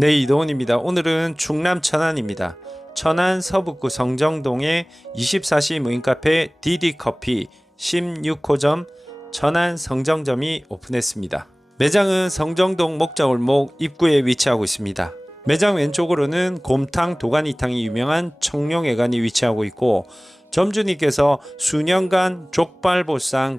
네, 이동훈입니다. 오늘은 충남 천안입니다. 천안 서북구 성정동의 24시 무인카페 디디커피 16호점 천안 성정점이 오픈했습니다. 매장은 성정동 목자골목 입구에 위치하고 있습니다. 매장 왼쪽으로는 곰탕 도가니탕이 유명한 청룡회관이 위치하고 있고 점주님께서 수년간 족발보쌈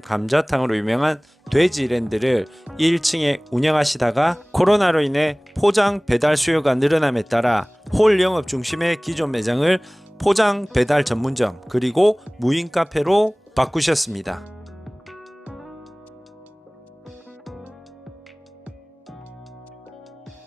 감자탕으로 유명한 돼지랜드를 1층에 운영하시다가 코로나로 인해 포장 배달 수요가 늘어남에 따라 홀 영업 중심의 기존 매장을 포장 배달 전문점 그리고 무인 카페로 바꾸셨습니다.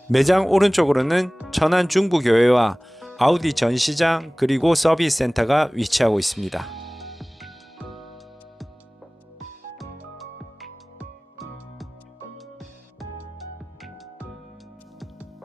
매장 오른쪽으로는 천안 중부교회와 아우디 전시장 그리고 서비스 센터가 위치하고 있습니다.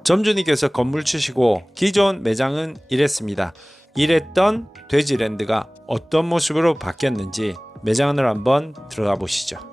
점주님께서 건물 치시고 기존 매장은 이랬습니다. 이랬던 돼지랜드가 어떤 모습으로 바뀌었는지 매장 안으로 한번 들어가 보시죠.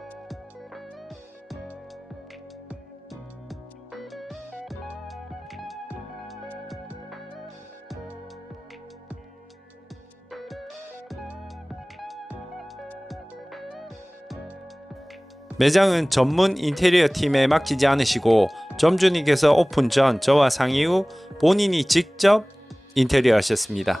매장은 전문 인테리어 팀에 맡기지 않으시고 점주님께서 오픈 전 저와 상의 후 본인이 직접 인테리어 하셨습니다.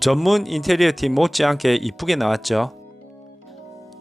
전문 인테리어 팀 못지않게 이쁘게 나왔죠.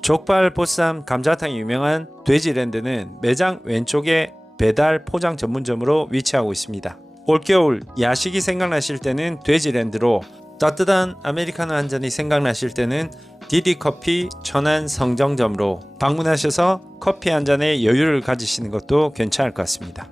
족발, 보쌈, 감자탕이 유명한 돼지랜드는 매장 왼쪽에 배달 포장 전문점으로 위치하고 있습니다. 올겨울 야식이 생각나실 때는 돼지랜드로 따뜻한 아메리카노 한 잔이 생각나실 때는 디디커피 천안 성정점으로 방문하셔서 커피 한 잔의 여유를 가지시는 것도 괜찮을 것 같습니다.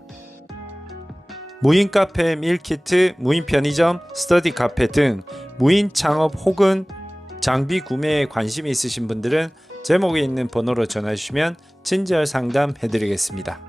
무인 카페, 밀키트, 무인 편의점, 스터디 카페 등 무인 창업 혹은 장비 구매에 관심이 있으신 분들은 제목에 있는 번호로 전화 주시면 친절 상담 해드리겠습니다.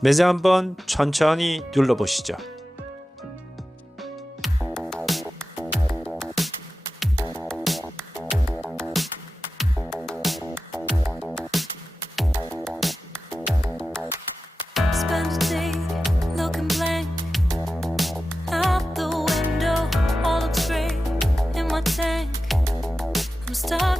매장 한번 천천히 둘러보시죠.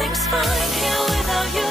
Nothing's fine here without you.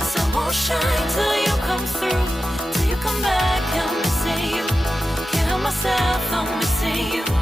The sun won't shine till you come through. Till you come back, I'm missing you. Can't help myself, I'm missing you.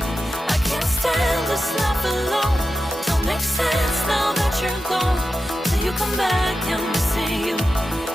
Come back, I'm missing you.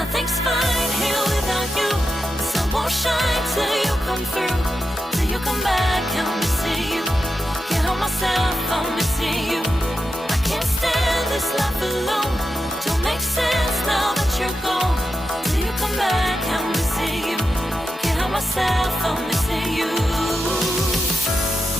Nothing's fine here without you. Sun won't shine till you come through. Till you come back, myself, I'm missing you.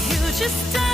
You just. don't.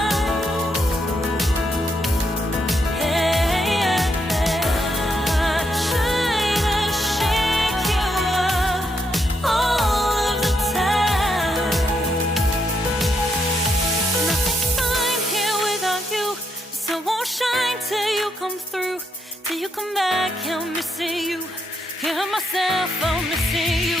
myself, oh, I'm missing you.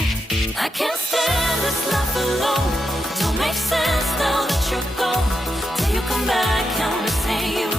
I can't stand this life alone. Don't make sense now that you're gone. Till you come back, I'm missing you.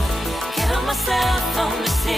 Get on myself, oh, I'm missing you.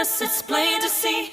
It's plain to see.